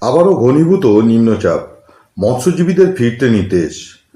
আবারও ঘনীভূত নিম্নচাপ। মৎস্যজীবীদের ফিরতে নির্দেশ।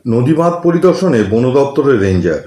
নদীবাঁধ পরিদর্শনে বন দপ্তরের রেঞ্জার।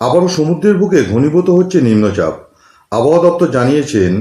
আবারও সমুদ্রের বুকে ঘনীভূত হচ্ছে নিম্নচাপ। আবহাওয়া দপ্তর জানিয়েছেন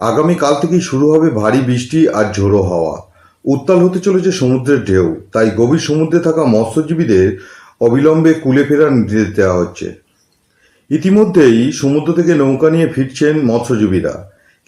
আগামীকাল থেকেই শুরু হবে ভারী বৃষ্টি আর ঝোড়ো হাওয়া। উত্তাল হতে চলেছে সমুদ্রের ঢেউ, তাই গভীর সমুদ্রে থাকা মৎস্যজীবীদের অবিলম্বে কুলে ফেরার নির্দেশ দেওয়া হচ্ছে। ইতিমধ্যেই সমুদ্র থেকে নৌকা নিয়ে ফিরছেন মৎস্যজীবীরা।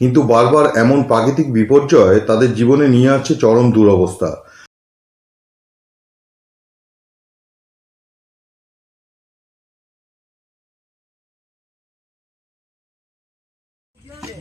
কিন্তু বারবার এমন প্রাকৃতিক বিপর্যয় তাদের জীবনে নিয়ে আসছে চরম দুরবস্থা।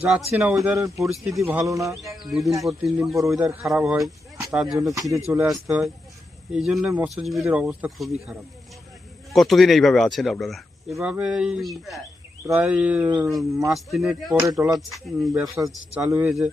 যাচ্ছি না ওয়েদারের পরিস্থিতি ভালো না। দুদিন পর তিন দিন পর ওয়েদার খারাপ হয় তার জন্য ফিরে চলে আসতে হয়। এই জন্য মৎস্যজীবীদের অবস্থা খুবই খারাপ। কতদিন এইভাবে আছেন আপনারা? এভাবে এই প্রায় মাস তিনেক পরে ট্রলার ব্যবসা চালু হয়েছে।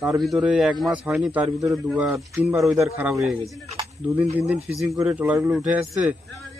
তার ভিতরে এক মাস হয়নি তার ভিতরে দুবার তিনবার ওয়েদার খারাপ হয়ে গেছে। দুদিন তিন দিন ফিশিং করে ট্রলারগুলো উঠে আসছে।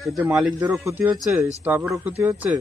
এতে মালিকদেরও ক্ষতি হচ্ছে স্টাফেরও ক্ষতি হচ্ছে।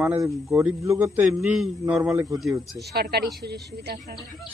মানে গরিব লোকের তো এমনি নর্মালি ক্ষতি হচ্ছে। সরকারি সুযোগ সুবিধা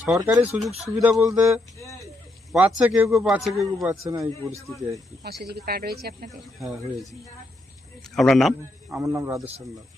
সরকারি সুযোগ সুবিধা বলতে পাচ্ছে কেউ কেউ পাচ্ছে কেউ কেউ পাচ্ছে না এই পরিস্থিতি আর কি। মৎস্যজীবী কার্ড রয়েছে আপনাদের? হ্যাঁ হয়েছে আপনার নাম? আমার নাম রাধেশ্যাম দাস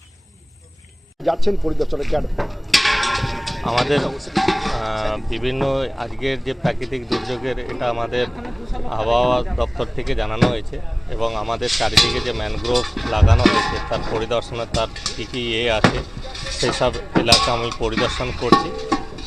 যাচ্ছেন পরিদর্শনে কেন? আমাদের বিভিন্ন আজকের যে প্রাকৃতিক দুর্যোগের এটা আমাদের আবহাওয়া দপ্তর থেকে জানানো হয়েছে এবং আমাদের চারিদিকে যে ম্যানগ্রোভ লাগানো হয়েছে, তার পরিদর্শনে তার কী কী ইয়ে আছে সেই সব এলাকা আমি পরিদর্শন করছি।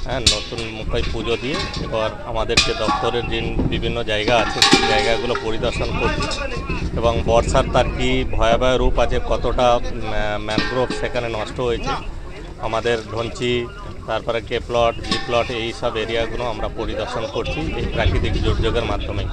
হ্যাঁ নতুন মুখে পুজো দিয়ে এবার আমাদের যে দপ্তরের যে বিভিন্ন জায়গা আছে, সেই জায়গাগুলো পরিদর্শন করছি। এবং বর্ষার তার কি ভয়াবহ রূপ আছে, কতটা ম্যানগ্রোভ সেখানে নষ্ট হয়েছে, আমাদের ধনচি, তারপরে কে প্লট জি প্লট এই সব এরিয়াগুলো আমরা পরিদর্শন করছি এই প্রাকৃতিক দুর্যোগের মাধ্যমে।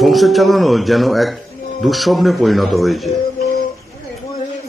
সংসার চালানো যেন এক দুঃস্বপ্নে পরিণত হয়েছে।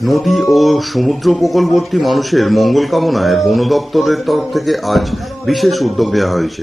নদী ও সমুদ্র উপকূলবর্তী মানুষের মঙ্গল কামনায় বন দপ্তরের তরফ থেকে আজ বিশেষ উদ্যোগ নেওয়া হয়েছে।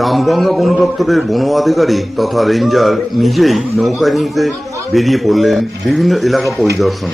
রামগঙ্গা বন দপ্তরের বন আধিকারিক তথা রেঞ্জার নিজেই নৌকা নিয়ে বেরিয়ে পড়লেন বিভিন্ন এলাকা পরিদর্শন।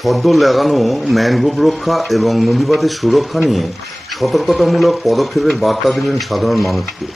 সদ্য লাগানো ম্যানগ্রোভ রক্ষা এবং নদীপাতের সুরক্ষা নিয়ে সতর্কতামূলক পদক্ষেপের বার্তা দিলেন সাধারণ মানুষকে।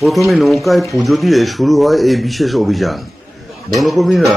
প্রথমে নৌকায় পুজো দিয়ে শুরু হয় এই বিশেষ অভিযান। বনকর্মীরা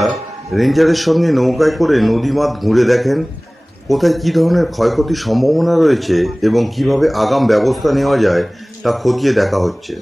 রেঞ্জারের সঙ্গে নৌকায় করে নদীমাত ঘুরে দেখেন, কোথায় কী ধরনের ক্ষয়ক্ষতির সম্ভাবনা রয়েছে এবং কীভাবে আগাম ব্যবস্থা নেওয়া যায় তা খতিয়ে দেখা হচ্ছে।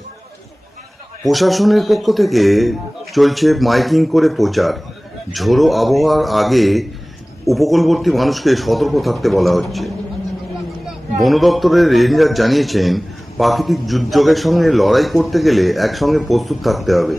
প্রশাসনের পক্ষ থেকে চলছে মাইকিং করে প্রচার। ঝোড়ো আবহাওয়ার আগে উপকূলবর্তী মানুষকে সতর্ক থাকতে বলা হচ্ছে। বন দপ্তরের রেঞ্জার জানিয়েছেন, প্রাকৃতিক দুর্যোগের সঙ্গে লড়াই করতে গেলে একসঙ্গে প্রস্তুত থাকতে হবে।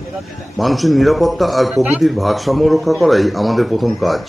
মানুষের নিরাপত্তা আর প্রকৃতির ভারসাম্য রক্ষা করাই আমাদের প্রথম কাজ।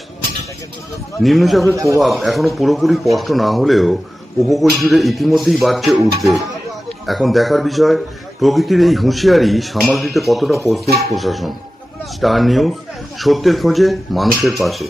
নিম্নচাপের প্রভাব এখনও পুরোপুরি স্পষ্ট না হলেও উপকূল জুড়ে ইতিমধ্যেই বাড়ছে উদ্বেগ। এখন দেখার বিষয়, প্রকৃতির এই হুঁশিয়ারি সামাল দিতে কতটা প্রস্তুত প্রশাসন? স্টার নিউজ, সত্যের খোঁজে, মানুষের পাশে।